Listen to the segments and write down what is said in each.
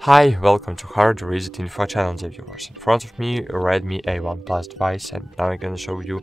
Hi, welcome to Hard Reset Info channel viewers. In front of me Redmi A1 Plus device and now I'm gonna show you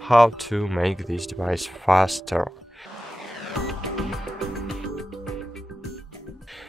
how to make this device faster.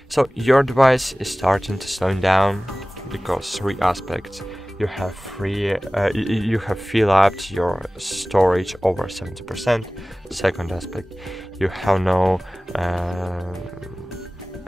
So your device is starting to slow down because three aspects you have free uh, you have fill up your storage over 70% second aspect you have no uh,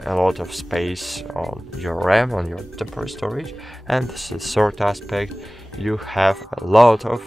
a lot of space on your RAM on your temporary storage and this is third aspect. You have a lot of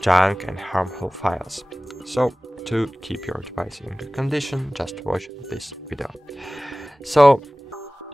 junk and harmful files. So to keep your device in good condition just watch this video. So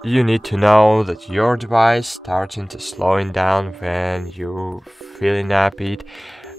you need to know that your device starting to slowing down when you filling up it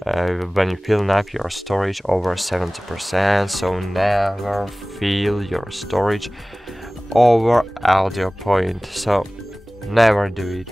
uh, when you filling up your storage over 70% so never fill your storage over audio point so never do it.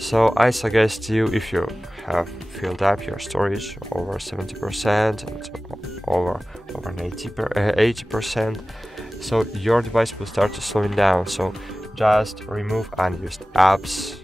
So I suggest you if you have filled up your storage over 70% and over over 80 80% uh, so your device will start to slowing down. So just remove unused apps,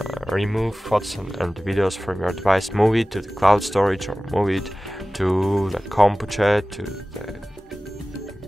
uh, remove photos and, and, videos from your device, move it to the cloud storage or move it to the computer, to the,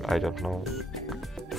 I don't know,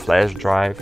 flash drive.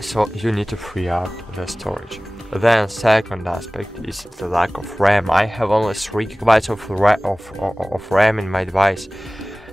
So you need to free up the storage. Then second aspect is the lack of RAM. I have only 3 gigabytes of, of, of RAM in my device.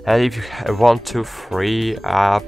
And if you want to free up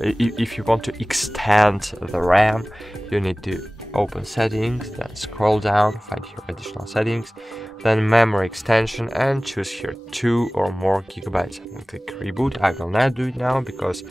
if you want to extend the RAM you need to open settings then scroll down find here additional settings then memory extension and choose here two or more gigabytes. And click reboot. I will not do it now because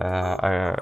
uh, I,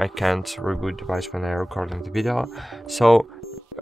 I can't reboot device when I'm recording the video. So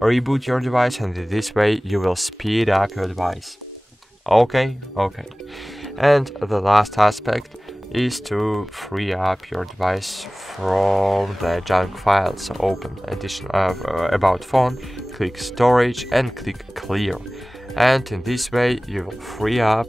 reboot your device and this way you will speed up your device. Okay? Okay. And the last aspect is to free up your device from the junk files. So open additional uh, uh, about phone, click storage and click clear. And in this way you will free up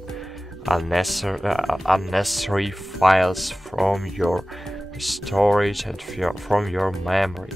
unnecessary, uh, unnecessary files from your storage and from your memory.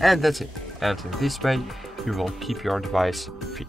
And that's it. And in this way you will keep your device fit.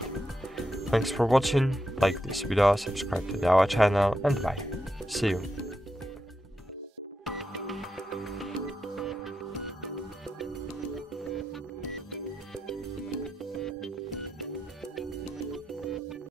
Thanks for watching, like this video, subscribe to our channel and bye. See you.